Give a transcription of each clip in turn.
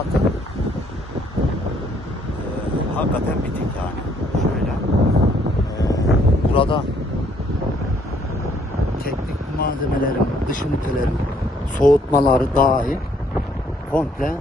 Fiyatı e, hakikaten ee, bitik yani. Şöyle. E, burada teknik malzemelerin, dış ünitelerin soğutmaları dahil komple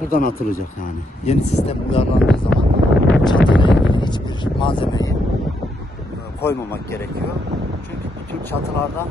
buradan atılacak yani. Yeni sistem uyarlandığı zaman çatıyla ilgili hiçbir malzemeyi e, koymamak gerekiyor. Çünkü bütün çatılarda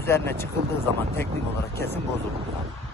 üzerine çıkıldığı zaman teknik olarak kesin bozulur yani.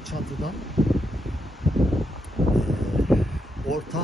Bu çatıda e, orta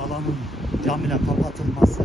alanın camıyla kapatılması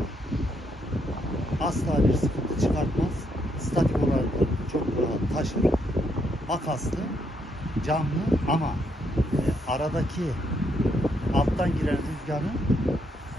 asla bir sıkıntı çıkartmaz. Statik olarak çok rahat taşır. Makaslı, camlı ama e, aradaki alttan giren rüzgarın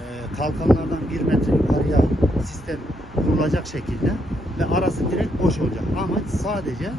e, kalkanlardan bir metre yukarıya sistem kurulacak şekilde ve arası direkt boş olacak. Ama sadece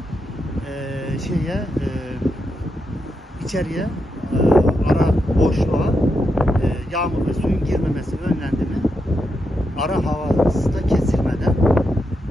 e, şeye e, içeriye e, ara boşluğa e, yağmur ve suyun girmemesi önlendi mi ara havası da kesilmeden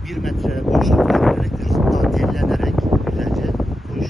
bir metre boşluk verilerek ve hatta tellenerek güzelce kuş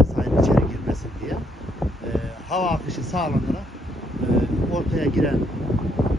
vesaire içeri girmesin diye e, hava akışı sağlanarak e, ortaya giren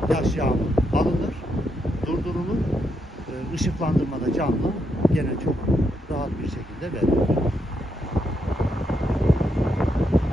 yaş yağmur alınır, durdurulur, e, ışıklandırmada camla gene çok rahat bir şekilde verilir.